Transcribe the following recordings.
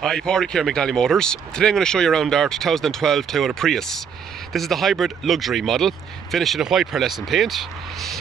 Hi, Pauric here, McNally Motors. Today I'm going to show you around our 2012 Toyota Prius. This is the hybrid luxury model, finished in a white pearlescent paint.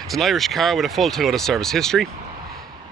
It's an Irish car with a full Toyota service history.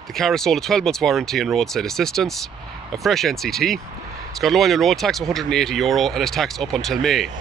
The car is sold a 12 months warranty and roadside assistance, a fresh NCT. It's got low annual road tax of 180 euro and is taxed up until May.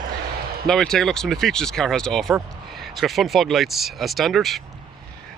Now we'll take a look at some of the features this car has to offer. It's got front fog lights as standard.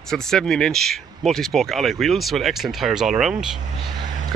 It's got the 17 inch multi-spoke alloy wheels with excellent tyres all around.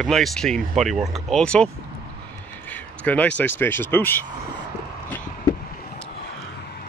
Got nice clean bodywork also. It's got a nice nice spacious boot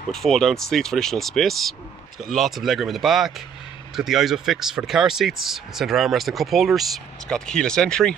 with fold down seats for additional space. It's got lots of legroom in the back. It's got the ISOFIX for the car seats, centre armrest and cup holders. It's got the keyless entry.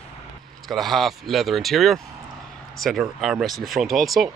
It's got a half leather interior, centre armrest in the front also.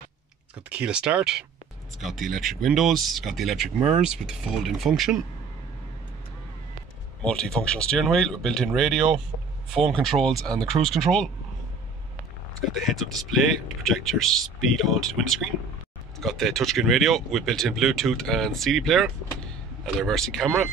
It's got the keyless start. It's got the electric windows. It's got the electric mirrors with the fold-in function. Multifunctional steering wheel with built-in radio, phone controls and the cruise control. It's got the heads-up display to project your speed onto the windscreen. It's got the touchscreen radio with built-in Bluetooth and CD player and the reversing camera.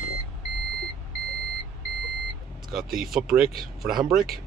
It's got the foot brake for the handbrake.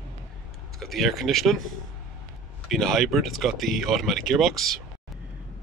It's got the air conditioning. Being a hybrid, it's got the automatic gearbox.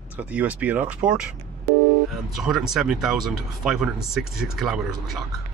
It's got the USB and aux port. And it's 170,566 kilometers on the clock.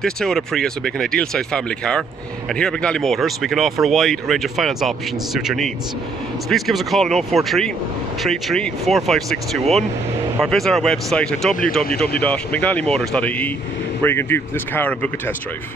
This Toyota Prius would make an ideal sized family car, and here at McNally Motors we can offer a wide range of finance options to suit your needs. So please give us a call on 043 33 45621 or visit our website at www.mcnallymotors.ie where you can view this car and book a test drive.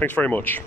Thanks very much.